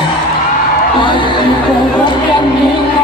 I am the one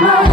my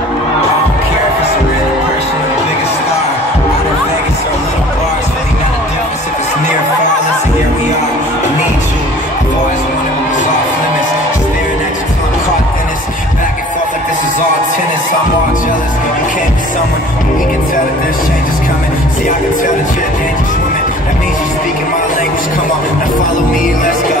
some are jealous. You can't be someone, but we can tell that there's is coming. See, I can tell that you're a dangerous woman. That means you're speaking my language. Come on, now follow me, let's go.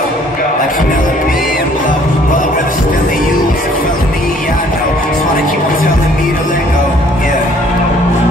Like Penelope and Blow. Well, I'd rather still in you. It's a felony, yeah, I know. Just why they keep on telling me to let go, yeah.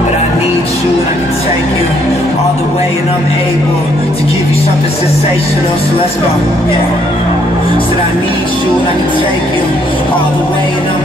But I need you and I can take you all the way, and I'm able to give you something sensational. So let's go, yeah. Said I need you and I can take you all the way, and I'm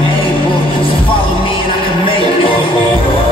me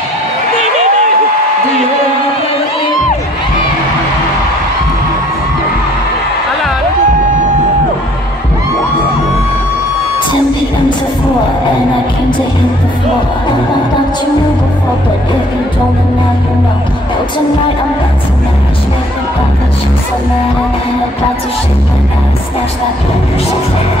tonight, I'm not tonight. She making all the chicks I'm not I'm about to shake my ass, snatch that glitter, shake that